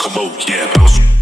Come on, yeah, bounce.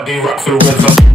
Body rock the rhythm.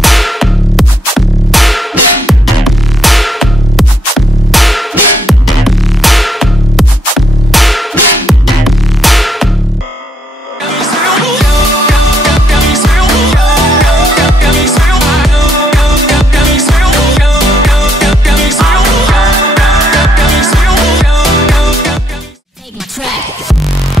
Take my track.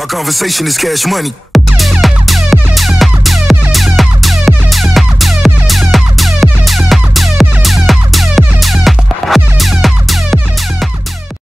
My conversation is cash money.